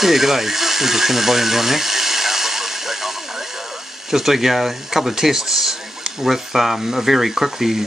Yeah, g'day. We'll just turn the volume down there. Just doing a couple of tests with um, a very quickly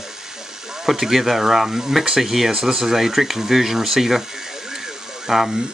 put together um, mixer here. So this is a direct conversion receiver. Um,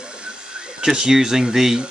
just using the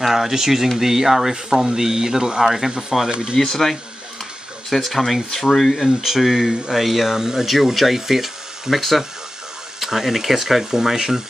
uh, just using the RF from the little RF amplifier that we did yesterday. So that's coming through into a, um, a dual JFET mixer uh, in a cascode formation.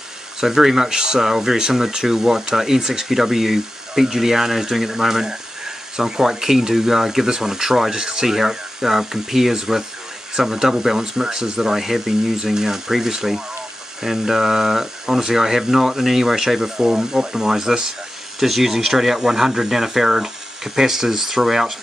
So very much so, very similar to what uh, N6QW Pete Juliano is doing at the moment. So I'm quite keen to uh, give this one a try just to see how it uh, compares with some of the double balance mixers that I have been using uh, previously. And uh, honestly I have not in any way, shape or form optimized this. Just using straight out 100 nanofarad capacitors throughout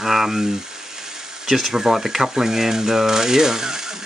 um, just to provide the coupling and uh, yeah,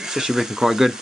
it's actually working quite good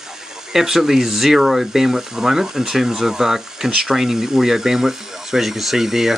absolutely zero bandwidth at the moment in terms of uh, constraining the audio bandwidth. So as you can see there,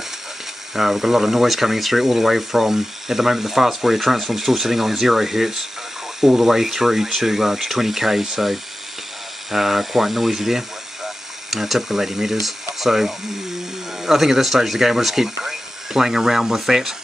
uh, we've got a lot of noise coming through all the way from, at the moment the fast Fourier transform is still sitting on 0 hertz all the way through to, uh, to 20k, so uh, quite noisy there. Uh, typical 80 meters. So I think at this stage of the game we'll just keep playing around with that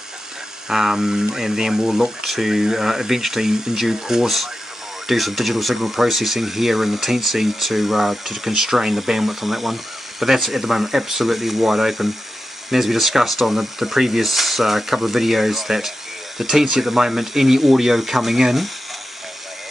um, and then we'll look to uh, eventually in due course do some digital signal processing here in the Teensy to, uh, to constrain the bandwidth on that one. But that's at the moment absolutely wide open. And as we discussed on the, the previous uh, couple of videos that the Teensy at the moment, any audio coming in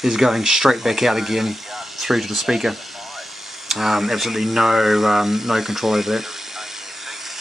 is going straight back out again through to the speaker. Um, absolutely no um, no control over that.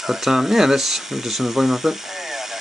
But um, yeah, that's just in the volume of it.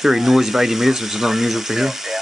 Very noisy of 80 meters, which is not unusual for here.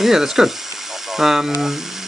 Yeah, that's good. Um,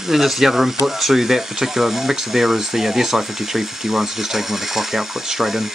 and just the other input to that particular mixer there is the, uh, the SI5351, so just taking one of the clock outputs straight in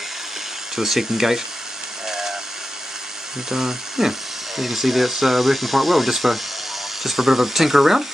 to the second gate. And uh, yeah, as you can see that's uh, working quite well just for just for a bit of a tinker around.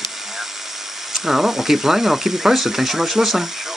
Alright, I'll keep playing and I'll keep you posted. Thanks so much for listening.